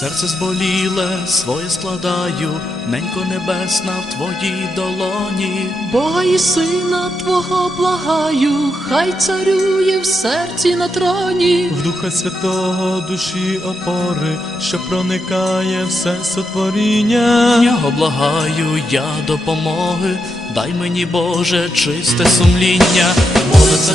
Серце зболіле своє складаю, ненько небесна в твоїй долоні. Бога і сина Твого благаю, хай царює в серці на троні. В Духа Святого душі опори, що проникає все сотворіння. Нього благаю я допомоги, дай мені, Боже, чисте сумління, молиться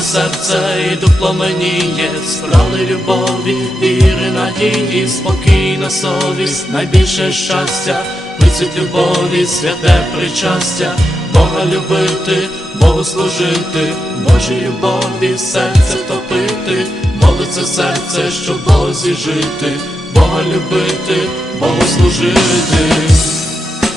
серце і дух пламеніє, справи любові, віри, надії, спокійна совість, найбільше щастя, вицвіт любові, святе причастя, Бога любити, Богу служити, Божій любові, серце втопити, молиться серце, щоб Бозі жити, Бога любити, Богу служити.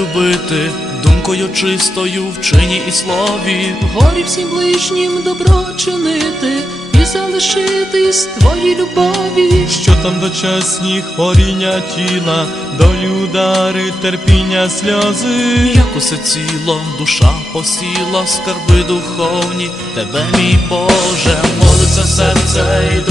Любити, думкою чистою в чині і слові. Горі всім ближнім добро чинити і залишитись твоїй любові. Що там дочасні хворіння тіла, долі удари, терпіння, сльози. Як усе ціло, душа посіла, скарби духовні, тебе, мій Боже, молиться серце і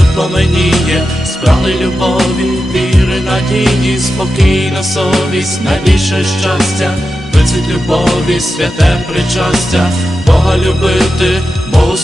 допламеніє, справи любові, віри, надії, спокійна совість, найбільше щастя, вицвіт любові, святе причастя, Бога любити,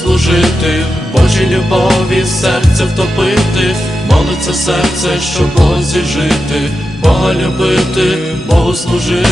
Служити, Божій любові, серце втопити, молиться серце, щоб Бозі жити, Бога любити, Богу служити.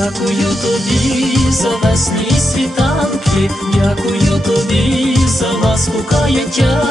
Дякую тобі за весни і світанки, дякую тобі за ласку каяття.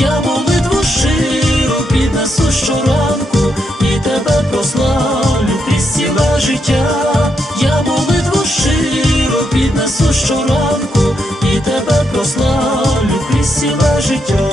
Я молитву щиру піднесу щоранку і тебе прославлю крізь ціле життя. Я молитву щиру піднесу щоранку і тебе прославлю крізь ціле життя.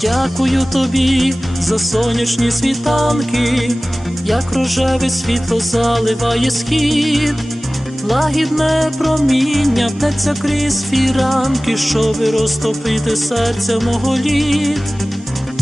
Дякую тобі за сонячні світанки, як рожеве світло заливає схід, лагідне проміння пнеться крізь фіранки, щоби розтопити серце мого лід.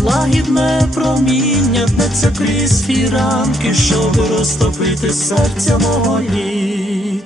Лагідне проміння пнеться крізь фіранки, щоби розтопити серця мого лід.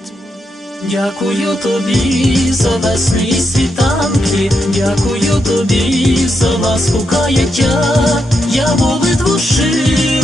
Дякую тобі за весни і світанки, дякую тобі за ласку каяття. Я молитву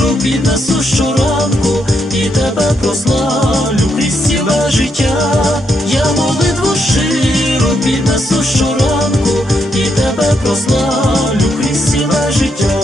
щиру піднесу щоранку і тебе прославлю крізь ціле життя. Я молитву щиру піднесу щоранку і тебе прославлю крізь ціле життя.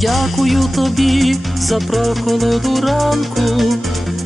Дякую тобі за прохолоду ранку,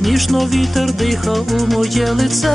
ніжно вітер дихав у моє лице,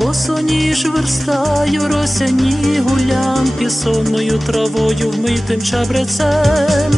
босоніж верстаю росяні гулянки сонною травою вмитим чабрецем,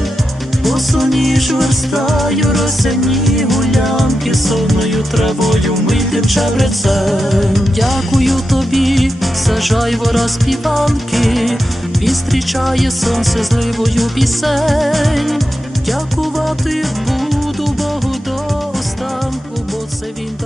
Босоніж верстаю росяні гулянки, сонною травою мити чабрецем. Дякую тобі, сажай вора співанки, Відстрічає сонце зливою пісень. Дякувати буду Богу до останку, бо це він.